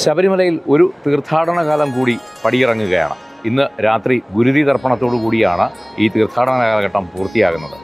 ശബരിമലയിൽ ഒരു തീർത്ഥാടന കാലം കൂടി പടിയിറങ്ങുകയാണ്. ഇന്ന് രാത്രി ഗുരുതി തർപ്പണത്തോടു കൂടിയാണ് ഈ തീർത്ഥാടന കാലഘട്ടം പൂർത്തിയാകുന്നത്.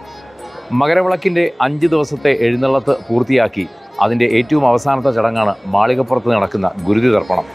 മകരവിളക്കിന്റെ അഞ്ച് ദിവസത്തെ എഴുന്നള്ളത്ത് പൂർത്തിയാക്കി അതിന്റെ ഏറ്റവും അവസാനത്തെ ചടങ്ങാണ് മാളികപ്പുറത്ത് നടക്കുന്ന ഗുരുതി തർപ്പണം.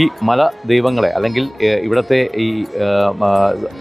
ഈ മല ദൈവങ്ങളെ അല്ലെങ്കിൽ ഇവിടുത്തെ ഈ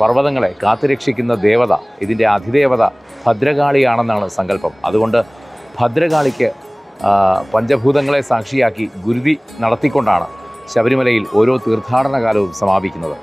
പർവതങ്ങളെ കാത്തുരക്ഷിക്കുന്ന ദേവത ഇതിന്റെ അതിദേവത ഭദ്രകാളിയാണെന്നാണ് സങ്കല്പം. അതുകൊണ്ട് ഭദ്രകാളിക്ക് പഞ്ചഭൂതങ്ങളെ സാക്ഷിയാക്കി ഗുരുതി നടത്തിക്കൊണ്ടാണ് ശബരിമലയിൽ ഓരോ തീർത്ഥാടന കാലവും സമാപിക്കുന്നത്.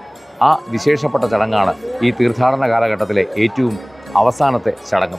ആ വിശേഷപ്പെട്ട ചടങ്ങാണ് ഈ തീർത്ഥാടന കാലഘട്ടത്തിലെ ഏറ്റവും അവസാനത്തെ ചടങ്ങ്.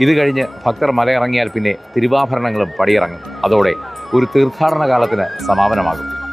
ഇത് കഴിഞ്ഞ് ഭക്തർ മലയിറങ്ങിയാൽ പിന്നെ തിരുവാഭരണങ്ങളും പടിയിറങ്ങും. അതോടെ ഒരു തീർത്ഥാടന കാലത്തിന് സമാപനമാകും.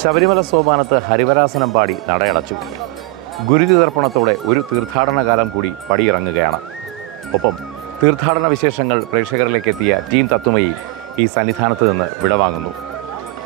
ശബരിമല സോപാനത്ത് ഹരിവരാസനം പാടി നടയടച്ചു. ഗുരുതി തർപ്പണത്തോടെ ഒരു തീർത്ഥാടന കാലം കൂടി പടിയിറങ്ങുകയാണ്. ഒപ്പം തീർത്ഥാടന വിശേഷങ്ങൾ പ്രേക്ഷകരിലേക്ക് എത്തിയ ടീം തത്വമയി ഈ സന്നിധാനത്ത് നിന്ന് വിടവാങ്ങുന്നു.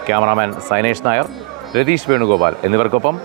ക്യാമറാമാൻ സൈനേഷ് നായർ രതീഷ് വേണുഗോപാൽ എന്നിവർക്കൊപ്പം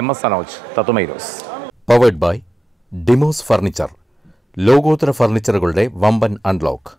M S Sanoj Tatwamayi news. Powered by Demos furniture ലോകോത്തര ഫർണിച്ചറുകളുടെ വമ്പൻ അൺലോക്ക്